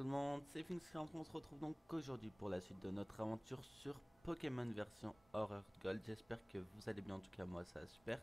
tout le monde, c'est Phoenix on se retrouve donc aujourd'hui pour la suite de notre aventure sur Pokémon version Horror Gold. J'espère que vous allez bien, en tout cas moi ça super.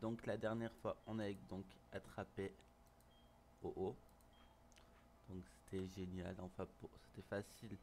Donc la dernière fois on a donc attrapé OO. Donc c'était génial, enfin c'était facile.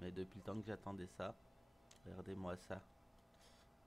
Mais depuis le temps que j'attendais ça, regardez-moi ça.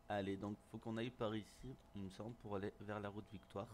Allez donc faut qu'on aille par ici, il me semble, pour aller vers la route Victoire.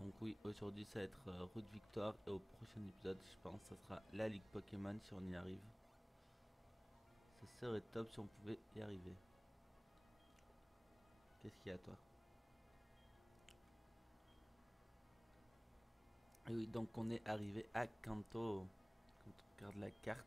Donc oui, aujourd'hui ça va être euh, Route Victoire et au prochain épisode, je pense, ça sera la Ligue Pokémon si on y arrive. Ça serait top si on pouvait y arriver. Qu'est-ce qu'il y a toi? Et oui, donc on est arrivé à Kanto. Quand on regarde la carte.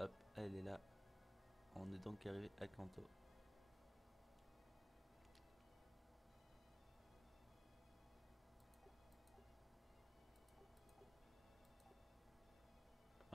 Hop, elle est là. On est donc arrivé à Kanto.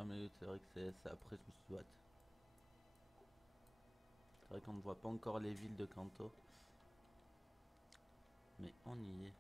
Ah mais c'est vrai que c'est après je me C'est vrai qu'on ne voit pas encore les villes de Kanto. Mais on y est.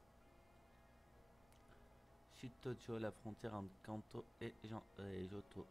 Shitojo, la frontière entre Kanto et, Jean et Joto.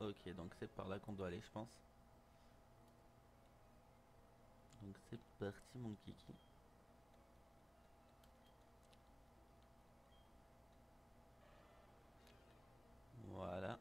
Ok, donc c'est par là qu'on doit aller, je pense. Donc c'est parti, mon kiki. Voilà.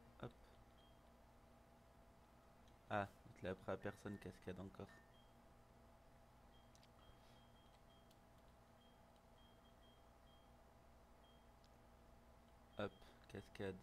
Ah, il après personne cascade encore. Hop, cascade.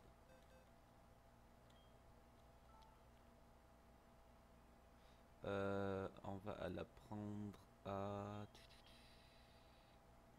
Euh, on va la prendre à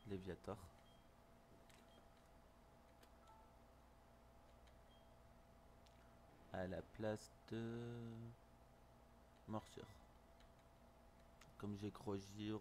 Léviator. À la place de morsure. Comme j'ai Crogir.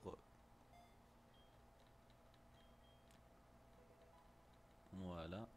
Voilà.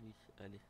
Oui, allez.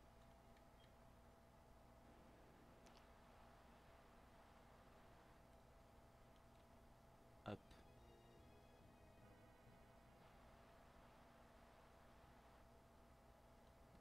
Hop.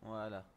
Voilà.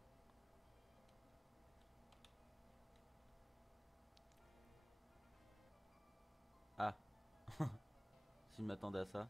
S'il m'attendait à ça.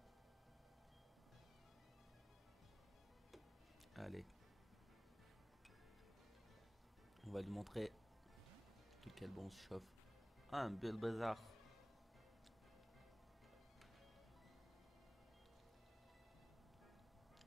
Allez. On va lui montrer de quel bon se chauffe. Ah, un bel bazar.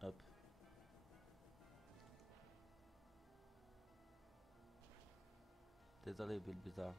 Hop. Désolé, bel bizarre.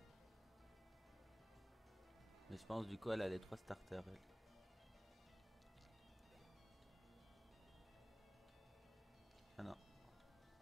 Mais je pense du coup elle a les trois starters elle.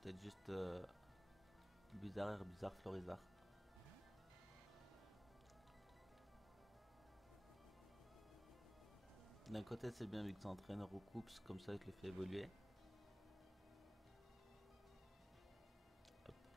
Peut-être juste euh, bizarre, bizarre, florizard. D'un côté c'est bien vu que ça entraîne recoupe, comme ça il le fait évoluer.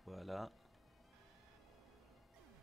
Voilà.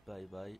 Bye bye.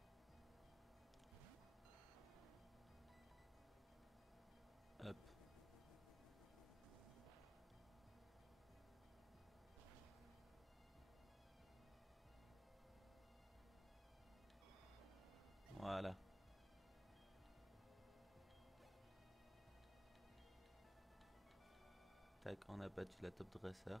Tac, on a battu la top dresseur.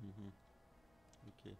Mhm. Ok.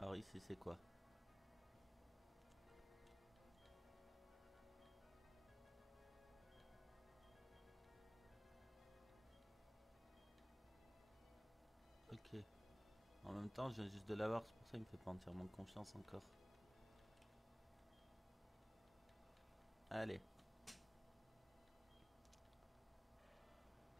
Alors ici c'est quoi? Ok. En même temps, je viens juste de l'avoir, c'est pour ça qu'il me fait pas entièrement confiance encore. Allez.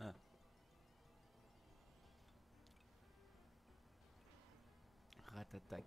Ah. Ratatac.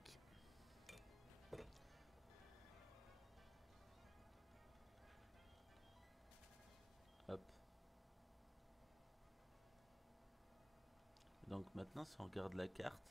Donc maintenant, si on regarde la carte,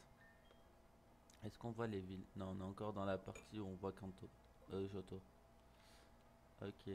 est-ce qu'on voit les villes? Non, on est encore dans la partie où on voit Kanto. Euh, Joto. Ok.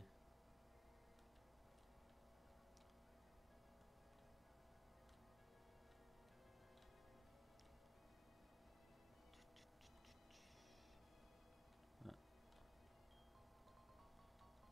Ah.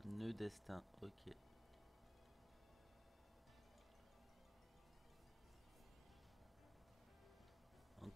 Nœud destin, ok.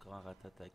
Encore un rat-attack.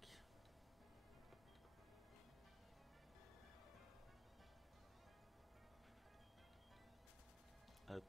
Hop.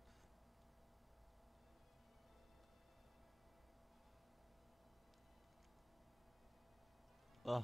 Oh.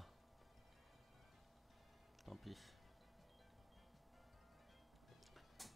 Tant pis.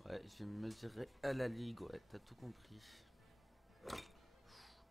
Ouais, je vais me mesurer à la ligue, ouais, t'as tout compris.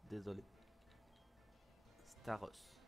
Désolé. Staros.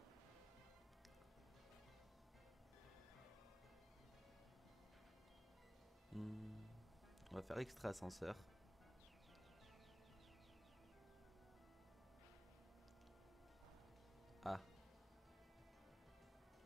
Hmm, On va faire extra ascenseur. Ah.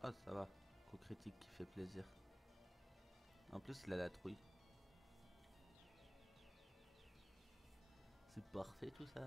Ah, ça va. Coup critique qui fait plaisir. En plus, il a la trouille. C'est parfait tout ça.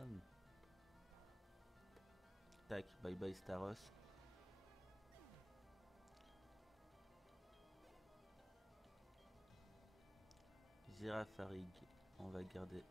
Tac, bye bye Staros. Girafarig, on va garder.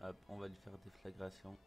Hop, on va lui faire déflagration.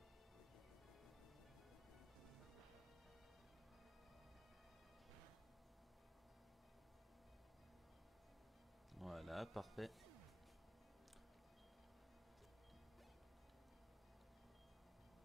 Voilà, parfait.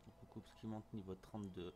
On recoupe ce qui monte niveau 32.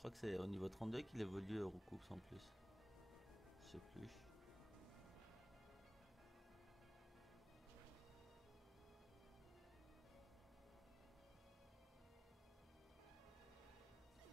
Crois que c'est au niveau 32 qu'il évolue Eurocoups en plus. Je plus.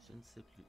Je ne sais plus.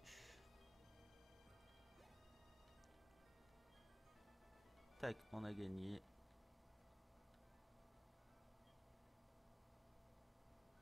Tac, on a gagné.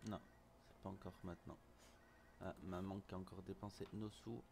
Non, c'est pas encore maintenant. Ah, maman qui a encore dépensé nos sous.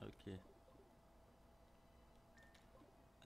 Ok.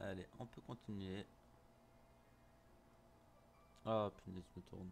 Allez, on peut continuer. Ah, punaise, me tourne.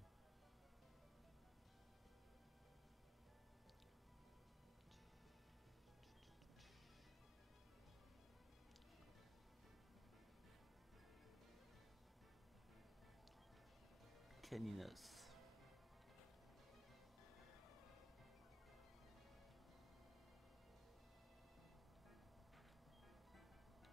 Caninos.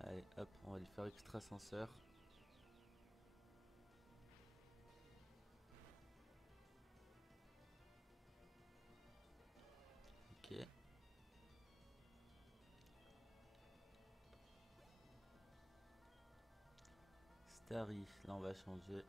Allez, hop, on va lui faire extra ascenseur. Starry, là on va changer.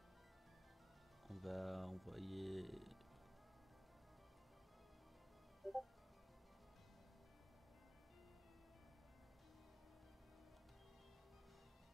On va envoyer...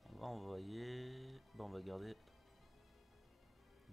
On va envoyer... Bon, on va garder...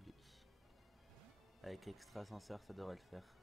Lui. Avec extra ascenseur, ça devrait le faire.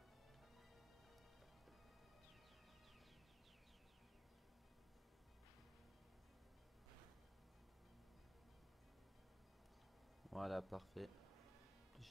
Parfait.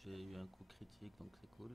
J'ai eu un coup critique, donc c'est cool.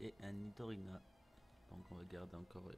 Et un Nidorina. Donc on va garder encore...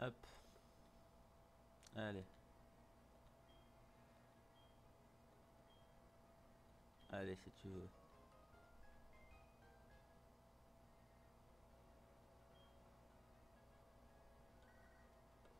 Hop. Allez. Allez, si tu veux.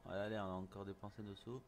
Voilà, allez, on a encore dépensé dessous.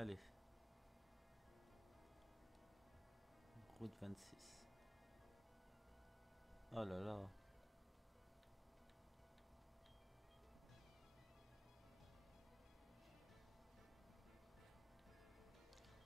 Allez. Route 26. Oh là là. En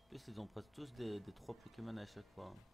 plus, ils ont presque tous des, des trois Pokémon à chaque fois. Ah,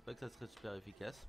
pensais pas que ça serait super efficace.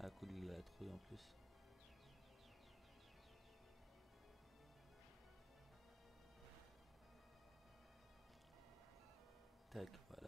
Ah cool, il a trouvé en plus.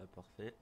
Voilà, parfait.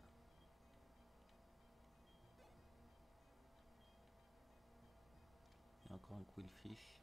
Il y a encore un quillfish.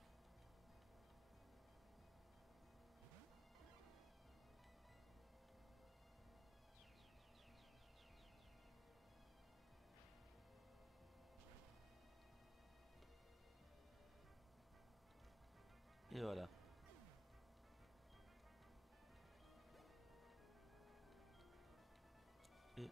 Et voilà.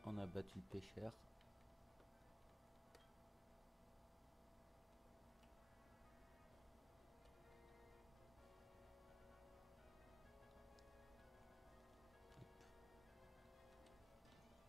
On a battu le pêcheur.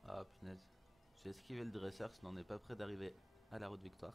Ah punaise. J'ai esquivé le dresseur, sinon on n'est pas prêt d'arriver à la route victoire.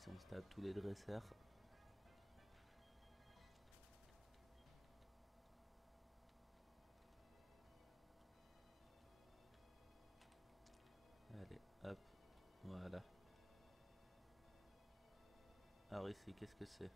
Si on se tape tous les dresseurs. Voilà. Alors ici, qu'est-ce que c'est?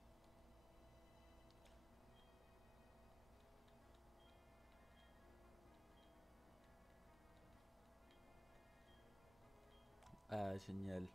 Ah, génial.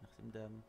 Merci madame.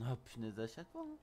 Oh punaise à chaque fois. hein.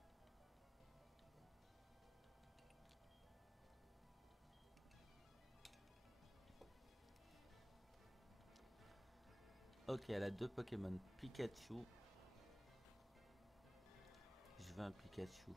Ok, elle a deux Pokémon. Pikachu. Je veux un Pikachu.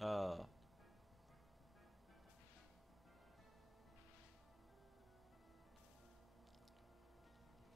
Ah.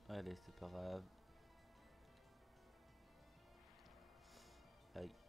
Allez, c'est pas grave. Aïe.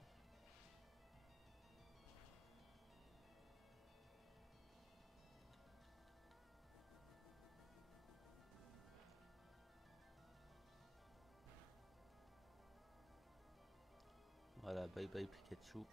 Bye bye Pikachu.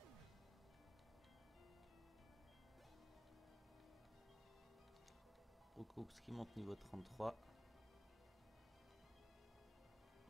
Brooks qui monte niveau 33.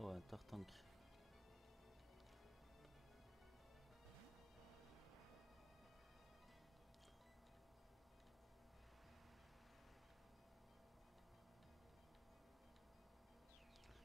Oh, un Tortank.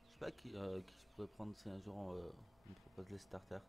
Je sais pas qui, euh, qui je pourrais prendre si un jour on, euh, on me propose les starters.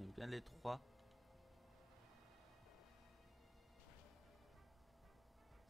Bien les trois.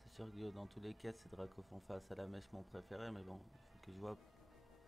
C'est sûr que dans tous les cas, c'est Dracofon face à la mèche mon préféré, mais bon, il faut que je vois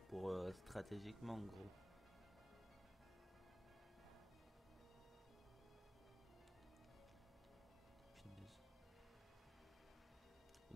pour euh, stratégiquement en gros.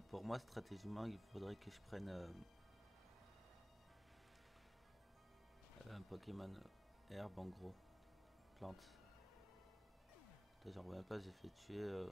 Pour moi, stratégiquement, il faudrait que je prenne euh, un Pokémon herbe en gros. Plante. J'en reviens pas, j'ai fait tuer euh,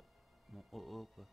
mon OO quoi.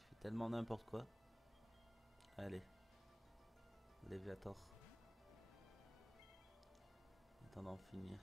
J'ai fait tellement n'importe quoi. Allez. Léviator. Attends d'en finir.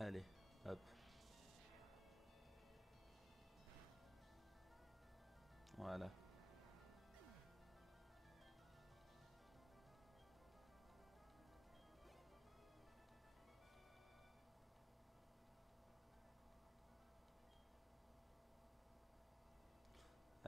Allez, hop. Voilà.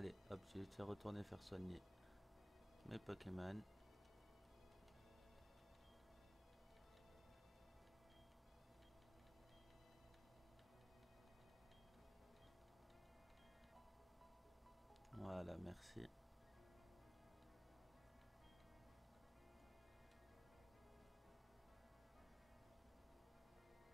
Allez, hop, je vais retourner faire soigner mes Pokémon.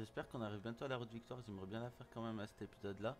J'espère qu'on arrive bientôt à la route victoire. J'aimerais bien la faire quand même à cet épisode-là.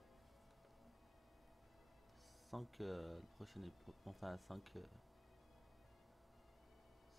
Sans que le prochain épisode... Enfin, sans que...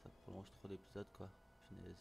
Ça prolonge trop l'épisode, quoi. Punaise.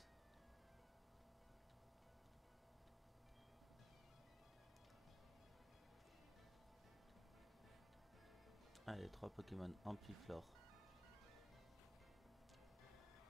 Allez, trois Pokémon Ampiflore.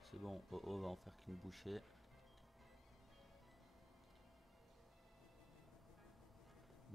C'est bon, Oh va en faire qu'une bouchée.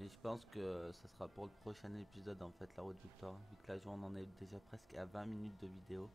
Mais je pense que ça sera pour le prochain épisode en fait la route victoire. Vu que là on en est déjà presque à 20 minutes de vidéo.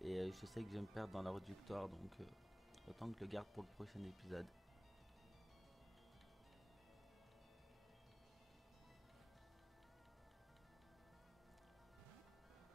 Et euh, je sais que je vais me perdre dans la route victoire donc euh, autant que je le garde pour le prochain épisode.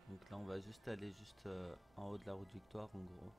Donc là on va juste aller juste euh, en haut de la route victoire en gros.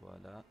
Voilà.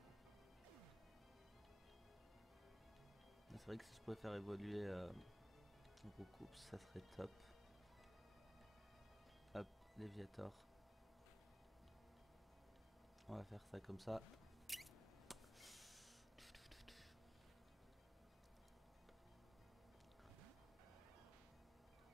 C'est vrai que si je pouvais faire évoluer euh, ça serait top. Hop, Léviator. On va faire ça comme ça.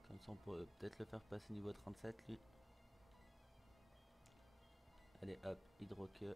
Comme ça on pourrait peut-être le faire passer niveau 37 lui. Allez hop, hydroqueux.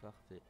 Parfait.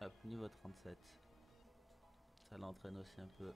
Hop, niveau 37. Ça l'entraîne aussi un peu.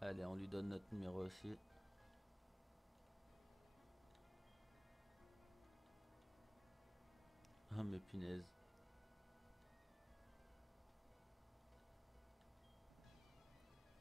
Allez, on lui donne notre numéro aussi. Ah mais punaise.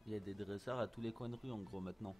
Il y a des dresseurs à tous les coins de rue en gros maintenant.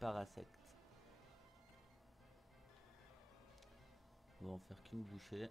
Parasect. On va en faire qu'une bouchée.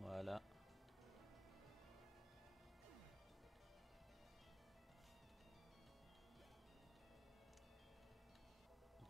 Voilà.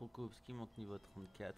Rokowski monte niveau 34.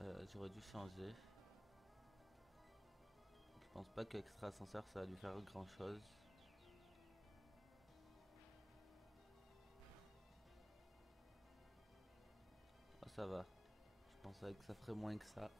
Euh, J'aurais dû changer. Je pense pas qu'extra ascenseur ça va lui faire grand chose. Ah, ça va. Je pensais que ça ferait moins que ça.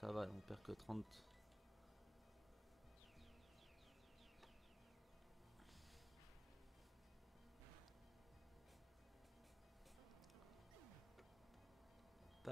Ça va, on perd que 30.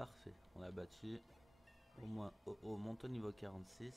Parfait. On l'a battu. Au moins, au, au monte au niveau 46.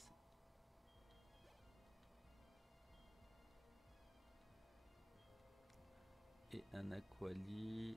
Et un Aquali.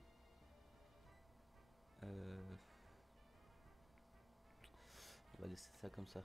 Euh, on va laisser ça comme ça.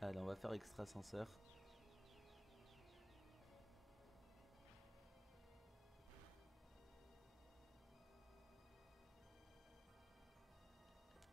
Allez, on va faire extra ascenseur.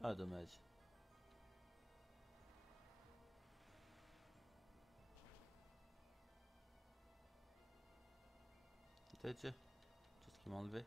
Ah, dommage. T'as Tout ce qui m'a enlevé.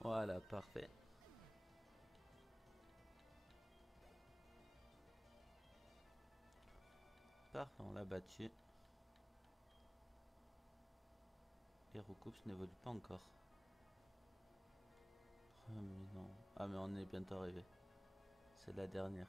Voilà, parfait. Parfait, on l'a battu. Et Roucoups n'évolue pas encore. Ah mais non. Ah mais on est bientôt arrivé. C'est la dernière.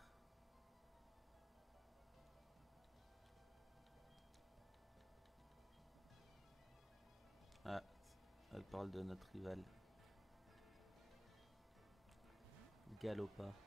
Ah, elle parle de notre rival. Galopa.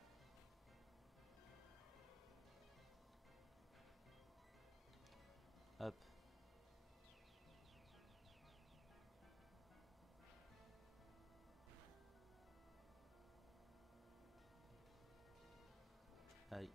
Aïe.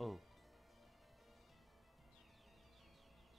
Oh.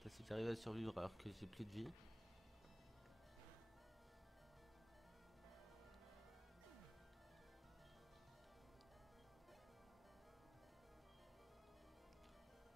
Ça si j'arrive à survivre alors que j'ai plus de vie.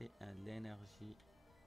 Et à l'énergie,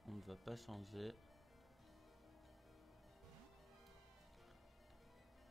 on ne va pas changer.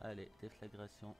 Allez, déflagration.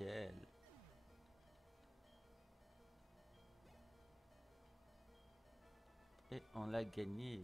Et on l'a gagné.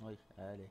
Oui, allez.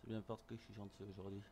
C'est bien importe que je suis gentil aujourd'hui.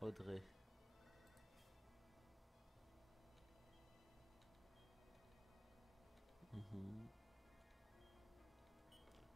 Audrey. Mhm.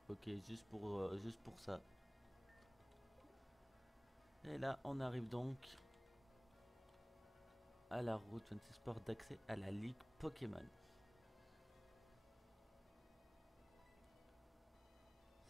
Ok, juste pour, euh, juste pour ça. Et là, on arrive donc à la route 26 Sport d'accès à la Ligue Pokémon.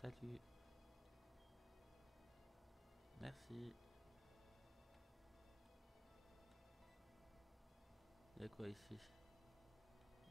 Salut. Merci. Il y a quoi ici?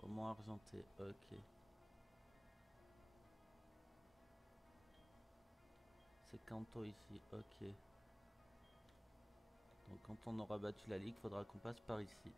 Au moins argenté, ok. C'est Kanto ici, ok. Donc quand on aura battu la ligue, faudra qu'on passe par ici.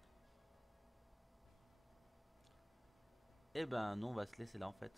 Et ben non, on va se laisser là en fait.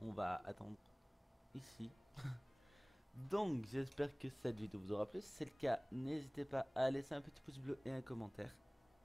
On va attendre ici. Donc j'espère que cette vidéo vous aura plu. Si c'est le cas, n'hésitez pas à laisser un petit pouce bleu et un commentaire.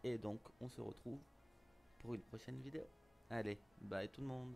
Et donc on se retrouve pour une prochaine vidéo. Allez, bye tout le monde